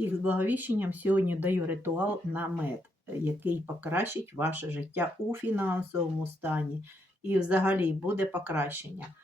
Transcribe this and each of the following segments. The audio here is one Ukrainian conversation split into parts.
Всіх з благовіщенням сьогодні даю ритуал на мед, який покращить ваше життя у фінансовому стані і взагалі буде покращення.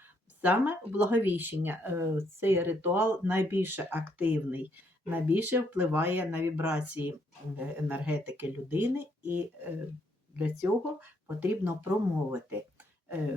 Саме благовіщення е, цей ритуал найбільше активний, найбільше впливає на вібрації е, енергетики людини, і е, для цього потрібно промовити.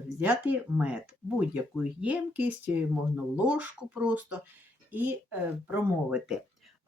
Взяти мед, будь-яку ємкість, можна ложку просто, і промовити.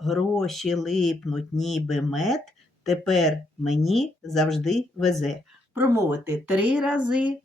Гроші липнуть, ніби мед, тепер мені завжди везе. Промовити три рази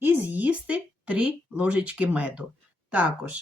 і з'їсти три ложечки меду. Також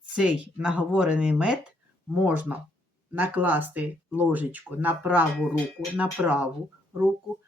цей наговорений мед можна накласти ложечку на праву руку, на праву руку,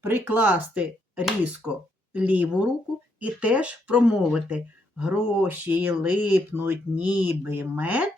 прикласти різко ліву руку і теж промовити гроші липнуть, ніби мед,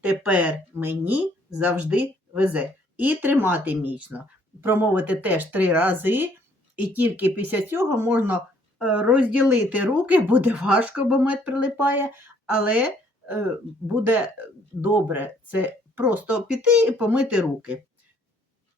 тепер мені завжди везе. І тримати міцно. Промовити теж три рази, і тільки після цього можна е, розділити руки, буде важко, бо мед прилипає, але е, буде допоможе. Це просто піти і помити руки.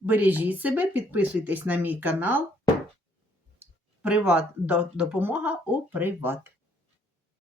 Бережіть себе, підписуйтесь на мій канал. Приват, допомога у приват.